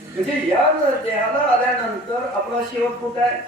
म्हणजे या देहाला आल्यानंतर आपला शेवट कुठं आहे?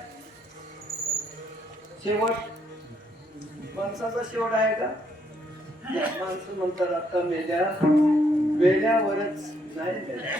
शेवट? माणसाचा शेवट आहे का? माणसं म्हणतात आता मेल्या मेल्यावरच नाही मेल्या.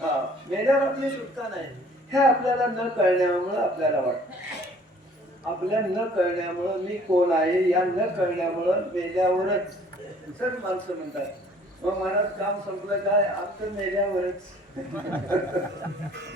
हा मेल्यावर आपली सुटका नाही. हे आपल्याला न कळण्यामुळं आपल्याला वाटतं. आपल्या न कळण्यामुळं मी कोण आहे या न कळण्यामुळं मेल्यावरच. माणसं म्हणतात. मग काम संपलं काय? आता नेल्यावरच.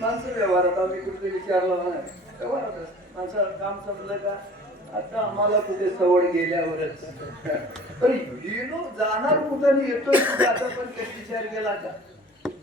माणसं व्यवहारात आम्ही कुठे विचारलं नाही. व्यवहारात माणसं काम संपलं का? आता आम्हाला कुठे सवड गेल्यावरच. पण जाणार कुठं येतोय कुठे आता पण कधी विचार केला का?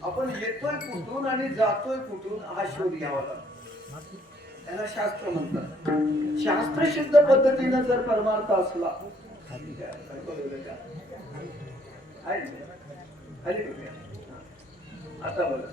आपण येतोय कुठून आणि जातोय कुठून हा शोध घ्यावा लागतो. त्याला शास्त्र म्हणतात. शास्त्रशुद्ध पद्धतीनं जर परमार्थ असला का? आहे खाली आता बघा.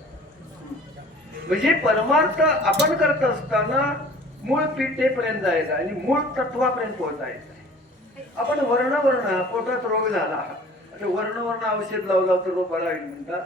म्हणजे परमार्थ आपण करत असताना मूळ पीठेपर्यंत जायचं आणि मूळ तत्वापर्यंत पोहोचायचं. आपण वर्ण वर्ण पोटात रोग झाला. आता वर्ण वर्ण औषध लावला तर रोग बरा होईल म्हणता.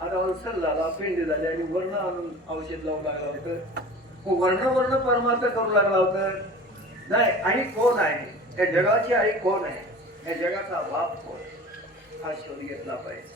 आता अल्सर झाला पेंडी झाली आणि वर्ण आणून औषध लावू लागला होतं. हो, वर्ण वर्ण परमार्थ करू लागला होतं. नाही आई कोण आहे? या जगाची आई कोण आहे? या जगाचा बाप कोण? हा शोध घेतला पाहिजे.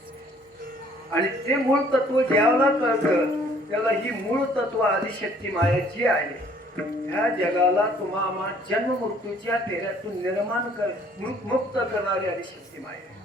आणि ते मूळ तत्व ज्याला कळतं त्याला ही मूळ तत्व आदिशक्ती माया जी आहे ह्या जगाला तुम्हा जन्म मृत्यूच्या फेऱ्यातून निर्माण कर मुक्त करणारी आदिशक्ती माया.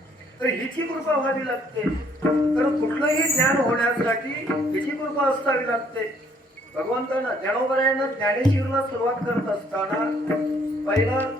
तर हिची कृपा व्हावी लागते. तर कुठलंही ज्ञान होण्यासाठी हिची कृपा असावी लागते. भगवंतानं ज्ञानोबरायानं ज्ञानेश्वरला सुरुवात करत असताना पहिलं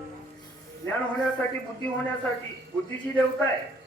ज्ञान होण्यासाठी बुद्धी होण्यासाठी बुद्धीची देवता आहे.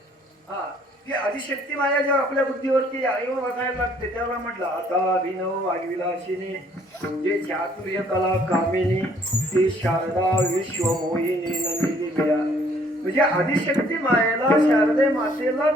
हा. ती माया जेव्हा आपल्या बुद्धीवरती येऊन बसायला लागते त्याला म्हटलं आता अभिनव वागविलाशिनी म्हणजे चातुर्य कला कामिनी ती शारदा विश्वमोहिनी नंदिनी म्हणजे आदिशक्ती मायेला शारदे मातेलाच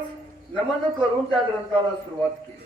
नमन करून त्या ग्रंथाला सुरुवात केली.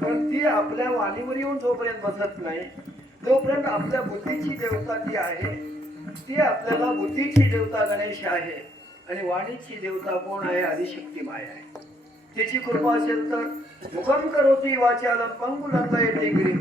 पण ती आपल्या वाणीवर येऊन जोपर्यंत बसत नाही तोपर्यंत आपल्या बुद्धीची देवता जी आहे. ती आपल्याला बुद्धीची देवता गणेश आहे. आणि वाणीची देवता कोण आहे? आदिशक्ती माय आहे. तिची कृपा असेल तर मुखम करोती वाचालम पंगुलंग गिरी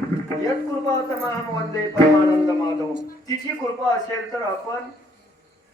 यत कृपा तमाहम वंदे परमानंद माधव तिची कृपा असेल तर आपण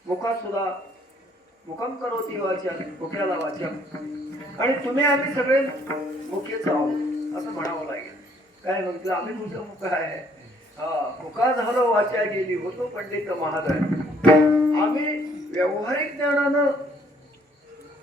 मुखा सुद्धा मुखम करोती वाचन मुख्याला वाचन आणि तुम्ही आम्ही सगळे मुख्यच आहोत असं म्हणावं लागेल. काय म्हणतो आम्ही तुझं मुख आहे. हा मुका झालो वाचा गेली. होतो पंडित महादय आम्ही व्यावहारिक ज्ञानानं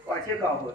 वाचक आहोत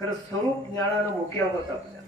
खरं स्वरूप ज्ञानानं मोके आहोत आपल्याला.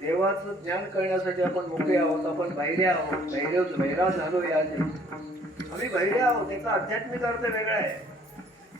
देवाचं ज्ञान करण्यासाठी आपण मोके आहोत आपण बहिरे आहोत. भैरव भैरा झालो या आम्ही भैरे आहोत याचा आध्यात्मिक अर्थ वेगळा आहे.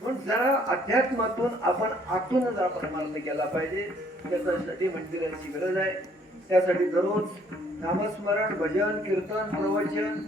म्हणून जरा अध्यात्मातून आपण आतून जरा परमार्थ केला पाहिजे. त्याच्यासाठी मंदिरांची गरज आहे. त्यासाठी दररोज नामस्मरण भजन कीर्तन प्रवचन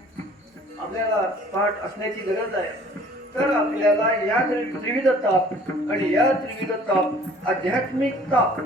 आपल्याला पाठ असण्याची गरज आहे. तर आपल्याला या त्रिविध ताप आणि या त्रिविध ताप आध्यात्मिक ताप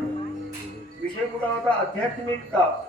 विषय कुठला होता? आध्यात्मिक ताप.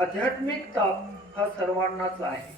आध्यात्मिक ताप हा सर्वांनाच आहे.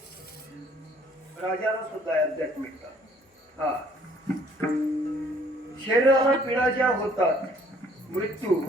राजाला सुद्धा आहे आध्यात्मिक ताप. हा. शरीराला पीडा ज्या होतात मृत्यू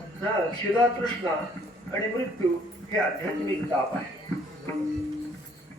हा क्षुधा तृष्णा आणि मृत्यू हे आध्यात्मिक ताप आहे.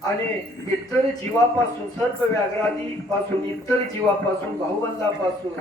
आणि इतर जीवापासून सर्व व्याघ्रादी पासून इतर जीवापासून भाऊबंधापासून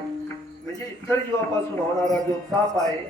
म्हणजे इतर जीवापासून होणारा जो ताप आहे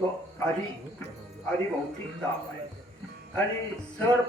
तो आधी आधी भौतिक ताप आहे. आणि सर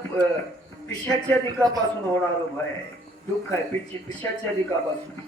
पिशाच्या दिकापासून होणारं भय आहे दुःख आहे पिशी पिशाच्या दिकापासून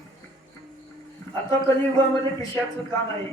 आता कलियुगामध्ये पिशाचं का नाही?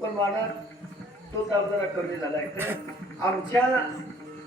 पण मानत? तो ताप जरा कमी झालाय. तर आमच्या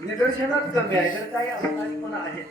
निदर्शनात कमी आहे तर काही असणारी पण आहेत.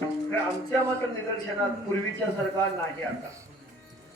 तर आमच्या मात्र निदर्शनात पूर्वीच्या सरकार नाही आता.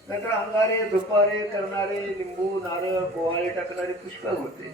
नाहीतर अंगारे झोपारे करणारे लिंबू नारळ पोहाळे टाकणारे पुष्कळ होते.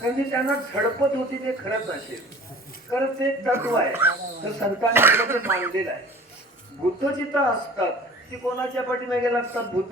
कारण ते त्यांना झडपत होती ते खरंच असेल. कारण ते तत्व आहे. तर संतांनी ते मांडलेलं आहे. भूत जिथं असतात ती कोणाच्या पाठीमागे लागतात भूत?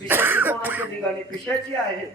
पिशाची कोणाच्या ठिकाणी? पिशाची आहेत.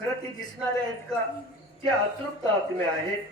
खरं ती दिसणारे आहेत का? ते अतृप्त आत्मे आहेत.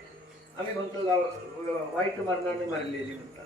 आम्ही म्हणतो गाव- वाईट मरणाने मरलेली म्हणतात.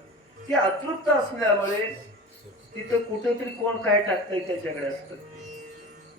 ते अतृप्त असल्यामुळे तिथं कुठेतरी कोण काय टाकतंय त्याच्याकडे असतं.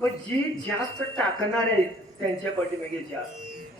मग जी जास्त टाकणारे आहेत त्यांच्या पाठीमागे जास्त.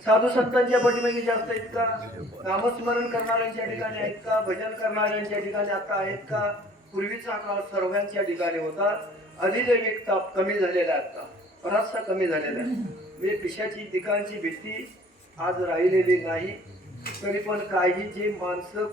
साधू संतांच्या पाठीमागे जास्त आहेत का? नामस्मरण करणाऱ्यांच्या ठिकाणी आहेत का? भजन करणाऱ्यांच्या ठिकाणी आता आहेत का? पूर्वीचा काळ सर्वांच्या ठिकाणी होता. अधिदैविक ताप कमी झालेला आहे आता. बराचसा कमी झालेला आहे. म्हणजे पिशाची पिकांची भीती आज राहिलेली नाही. तरी पण काही जे माणसं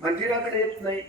मंदिराकडे येत नाही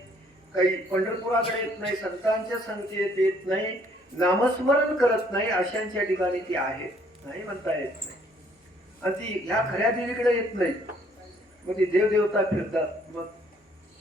काही पंढरपुराकडे येत नाही संतांच्या संख्येत येत नाही नामस्मरण करत नाही अशांच्या ठिकाणी ती आहे. नाही म्हणता येत नाही. आणि ती ह्या खऱ्या देवीकडे येत नाही. मग ती देवदेवता फिरतात. मग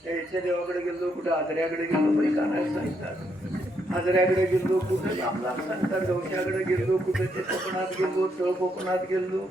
त्या ह्याच्या देवाकडे गेलो कुठं आदऱ्याकडे गेलो तरी कानाला सांगतात. आदऱ्याकडे गेलो कुठं आपला सांगतात गवशाकडे गेलो कुठं ते कोकणात गेलो तळ कोकणात गेलो.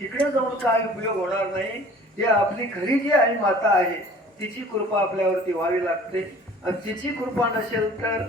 तिकडे जाऊन काय उपयोग होणार नाही? हे आपली खरी जी आई माता आहे तिची कृपा आपल्यावरती व्हावी लागते. आणि तिची कृपा नसेल तर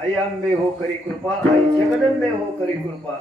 आई आंबे हो करी कृपा आई जगदंबे हो करी कृपा.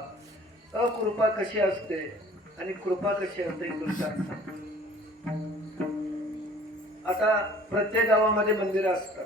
अकृपा कशी असते आणि कृपा कशी असते आता प्रत्येक गावामध्ये मंदिर असतात.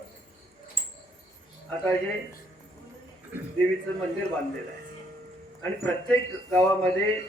आता हे देवीचं मंदिर बांधलेलं आहे. आणि प्रत्येक गावामध्ये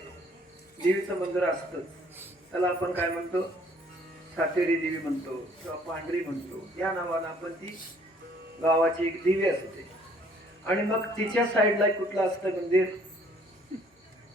देवीचं मंदिर असतंच. त्याला आपण काय म्हणतो? सातेरी देवी म्हणतो किंवा पांढरी म्हणतो. या नावानं आपण ती गावाची एक देवी असते आणि मग तिच्या साईडला कुठलं असतं मंदिर?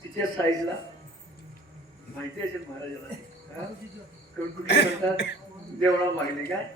तिच्या साईडला माहिती असेल महाराजाला? हा? कोण म्हणतात? देवळा मागली काय?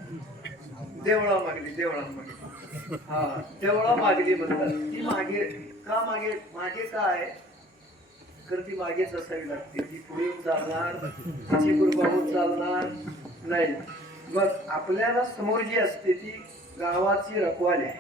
देवळा मागली देवळा मागली हा देवळा मागली म्हणतात. ती मागे का मागे मागे आहे? तर ती मागेच असावी लागते. ती पुढे चालणार तिची कृपा चालणार नाही. मग आपल्याला समोर जी असते ती गावाची रखवाली आहे.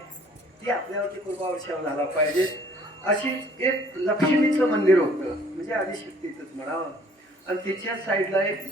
ती आपल्यावरती कृपा झाला पाहिजे. अशी एक लक्ष्मीचं मंदिर होतं. म्हणजे आदिशक्तीचंच म्हणावं. आणि तिच्या साईडला एक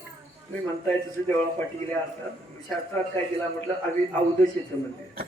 तुम्ही म्हणताय तसं देवळा पाटील असतात शास्त्रात काय दिला म्हटलं अवि अवदशेचं मंदिर.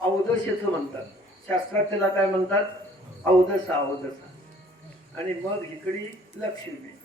अवदशेचं म्हणतात. शास्त्रात त्याला काय म्हणतात? अवदसा अवदसा आणि मग इकडी लक्ष्मी.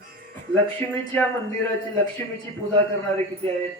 लक्ष्मीच्या मंदिराची लक्ष्मीची पूजा करणारे किती आहेत?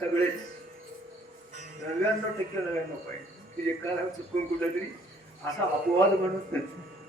सगळेच. नव्याण्णव टक्के नव्याण्णव पाहिजे की एका चुकून कुठेतरी असा अपवाद म्हणून.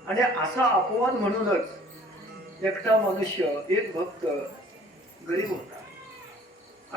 आणि असा अपवाद म्हणूनच एकटा मनुष्य एक भक्त गरीब होता.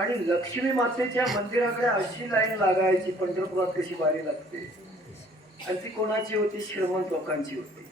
आणि लक्ष्मी मातेच्या मंदिराकडे अशी लाईन लागायची पंढरपुरात कशी बारी लागते? आणि ती कोणाची होती? श्रीमंत लोकांची होती.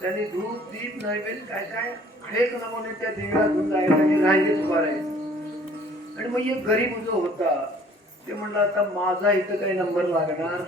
त्यांनी धूप दीप नैवेद्य काय काय अनेक नमुने त्या देवीला घेऊन जायला आणि राहिलेच उभा राहायचं. आणि मग एक गरीब जो होता ते म्हणलं आता माझा इथं काही नंबर लागणार.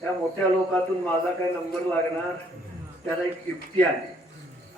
त्या मोठ्या लोकातून माझा काय नंबर लागणार. त्याला एक युक्ती आली.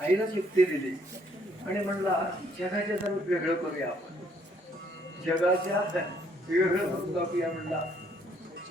आईनंच युक्ती दिली. आणि म्हणला जगाच्या जरा वेगळं करूया आपण. जगाच्या वेगळं करून टाकूया. म्हणला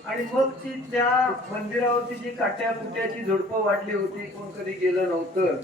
आणि मग ती त्या मंदिरावरती जी काट्या कुट्याची झुडपं वाढली होती कोण कधी गेलं नव्हतं.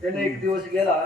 त्याने एक दिवस गेला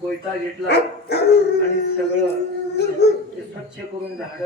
कोयता घेतला आणि सगळं ते स्वच्छ करून झाड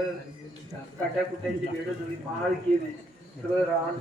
काट्या कुट्याची बेड धुई पहाड केली. सगळं रान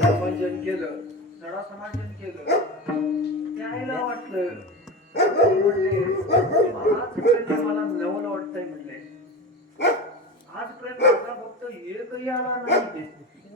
समाजन केलं सडा समाजन केलं त्याला वाटलं म्हणले मला नवल वाटतंय म्हणले. आजपर्यंत माझा भक्त एकही आला नाही.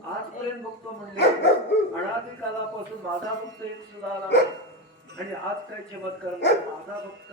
आजपर्यंत बघतो म्हणले अनादी कालापासून माझा भक्त एक सुद्धा आला नाही. आणि आज काय चमत्कार माझा भक्त.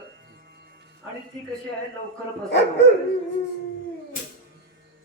आणि ती कशी आहे? लवकर प्रसन्न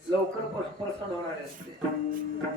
लवकर प्रसन्न होणारी असते.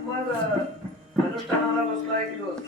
मग अनुष्ठानाला बसला एक दिवस.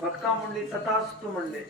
भक्ता म्हणले तू म्हणले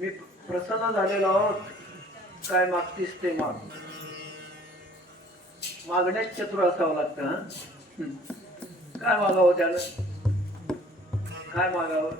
मी प्रसन्न झालेलो आहोत. काय मागतीस ते माग. मागण्यात चतुर असावं लागतं हा? काय मागावं त्याला काय मागावं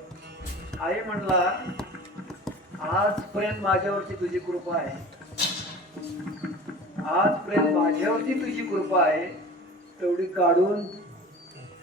आई म्हणला आजपर्यंत माझ्यावरती तुझी कृपा आहे. आजपर्यंत माझ्यावरती तुझी कृपा आहे तेवढी काढून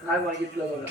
काय मागितलं बघा.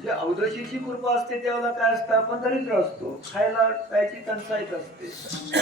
जे अवदशीची कृपा असते त्यावेळेला काय असतं? आपण दरिद्र असतो. खायला प्यायची टंचाईत असते.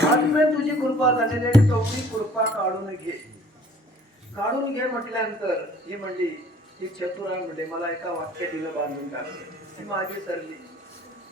आजपर्यंत तुझी कृपा झालेली आहे तेवढी कृपा काढून घे. काढून घे म्हटल्यानंतर ही म्हणली ही चतुर आहे म्हणजे मला एका वाक्य दिलं बांधून टाकले ती मागे सरली.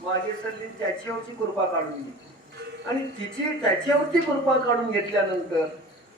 मागे सरली त्याच्यावरची कृपा काढून घे. आणि तिची त्याच्यावरती कृपा काढून घेतल्यानंतर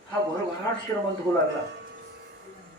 हा भरभराट श्रीमंत होऊ लागला.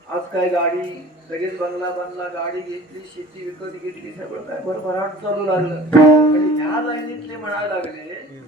आज काय गाडी लगेच बंगला बनला गाडी घेतली शेती विकत घेतली सगळं काय भरभराट चालू लागलं. आणि ह्या लाईनीतले म्हणायला लागले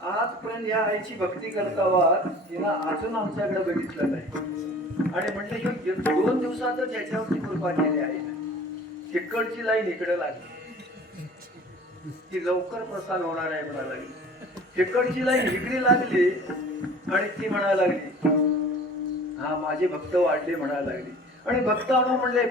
आजपर्यंत या आईची भक्ती करतावा तिला अजून आमच्याकडे बघितलं नाही. आणि म्हणले की दोन दिवसातच याच्यावरती कृपा केली आहे. तिकडची लाईन इकडे लागली. ती लवकर प्रसार होणार आहे म्हणायला लागली. तिकडची लाईन इकडे लागली आणि ती म्हणायला लागली हा माझे भक्त वाढले म्हणायला लागली. आणि भक्तानो म्हणले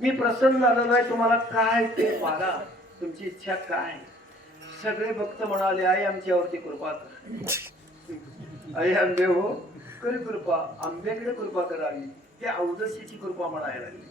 मी प्रसन्न झालेलो आहे. तुम्हाला काय ते मागा तुमची इच्छा काय? सगळे भक्त म्हणाले आई आमच्यावरती कृपा कर. आई आंबे हो करी कृपा. आंब्याकडे कृपा करावी. ते अवदशीची कृपा म्हणायला लागली.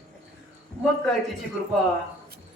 मग काय तिची कृपा?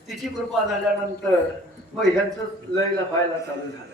तिची कृपा झाल्यानंतर मग ह्यांचं लय लफायला चालू झालं.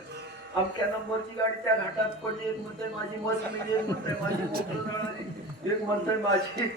अमक्या नंबरची गाडी त्या घाटात पडली. एक म्हणतोय माझी मस मिळली एक म्हणतोय माझी मोटर एक म्हणतोय माझी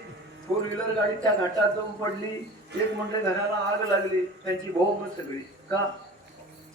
फोर व्हीलर गाडी त्या घाटात जाऊन पडली. एक म्हणजे घराला आग लागली. त्यांची भाऊ सगळी. का?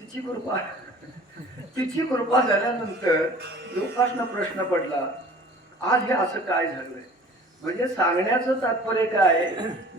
तिची कृपा. तिची कृपा झाल्यानंतर लोकांना प्रश्न पडला आज हे असं काय झालंय? म्हणजे सांगण्याचं तात्पर्य काय?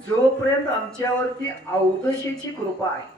जोपर्यंत आमच्यावरती अवदशीची कृपा आहे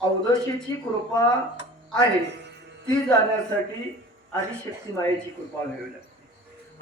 अवदशीची कृपा आहे ती जाण्यासाठी आदिशक्ती मायेची कृपा घ्यावी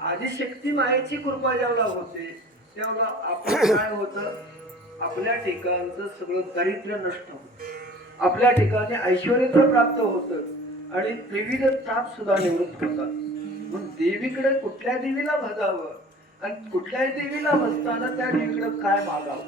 आधी शक्ती मायेची कृपा जेवढा होते तेवढा आपलं काय होतं? आपल्या ठिकाणचं सगळं दारिद्र्य नष्ट होत. आपल्या ठिकाणी ऐश्वर प्राप्त होतं आणि विविध ताप सुद्धा निवृत्त होतात. मग देवीकडे कुठल्या देवीला भजावं आणि कुठल्याही देवीला भजताना त्या देवीकडे काय मागावं?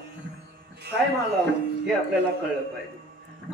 काय मागावं? हे आपल्याला कळलं पाहिजे.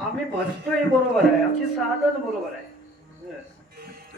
आम्ही भजतोय बरोबर आहे. आमची साधन बरोबर आहे.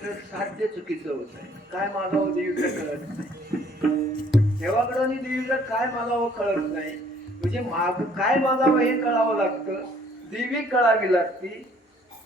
तर साध्य चुकीचं होत आहे काय मागावं देवीला कळत नाही. देवाकडं आणि देवीला काय मागावं कळत नाही. म्हणजे माग काय मागावं हे कळावं लागतं. देवी कळावी लागती.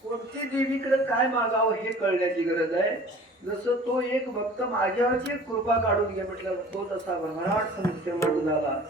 कोणती देवीकडे काय मागावं हे कळण्याची गरज आहे. जसं तो एक भक्त माझ्यावरची एक कृपा काढून घे म्हटलं तो तसा भरभराट समस्येमध्ये झाला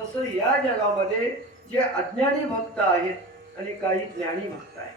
तसं या जगामध्ये जे अज्ञानी भक्त आहेत आणि काही ज्ञानी भक्त आहेत.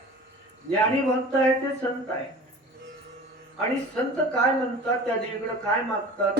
ज्ञानी भक्त आहेत ते संत आहेत. आणि संत काय म्हणतात त्या देवीकडे काय मागतात?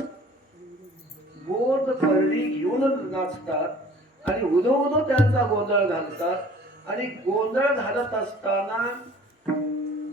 बोध करडी घेऊन नाचतात आणि उदो उदो त्यांचा गोंधळ घालतात आणि गोंधळ घालत असताना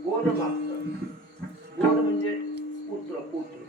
गोद मागतात. गोद म्हणजे पुत्र पुत्र.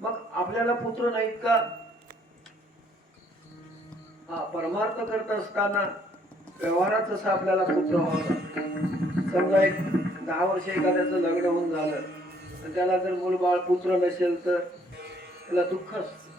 मग आपल्याला पुत्र नाहीत का? हा परमार्थ करत असताना व्यवहारात जसं आपल्याला पुत्र व्हावं समजा एक दहा वर्ष एखाद्याचं लग्न होऊन झालं. तर त्याला जर मूलबाळ पुत्र नसेल तर त्याला दुःख असतं.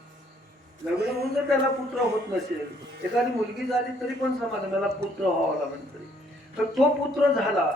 लग्न होऊन जर त्याला पुत्र होत नसेल एखादी मुलगी झाली तरी पण समाधान मला पुत्र व्हावा लागेल तरी. तर तो पुत्र झाला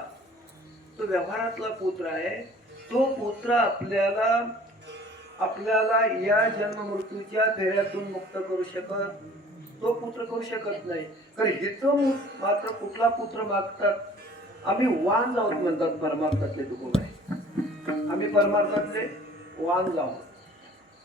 तो व्यवहारातला पुत्र आहे. तो पुत्र आपल्याला आपल्याला या जन्म मृत्यूच्या फेऱ्यातून मुक्त करू शकत तो पुत्र करू शकत नाही. कारण हिचं मात्र कुठला पुत्र मागतात? आम्ही वान जाऊत म्हणतात परमार्थातले आहे आम्ही परमार्थातले वान लावू.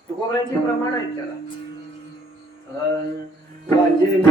तुकोबाईचे प्रमाण आहेत त्याला. अं, वाजे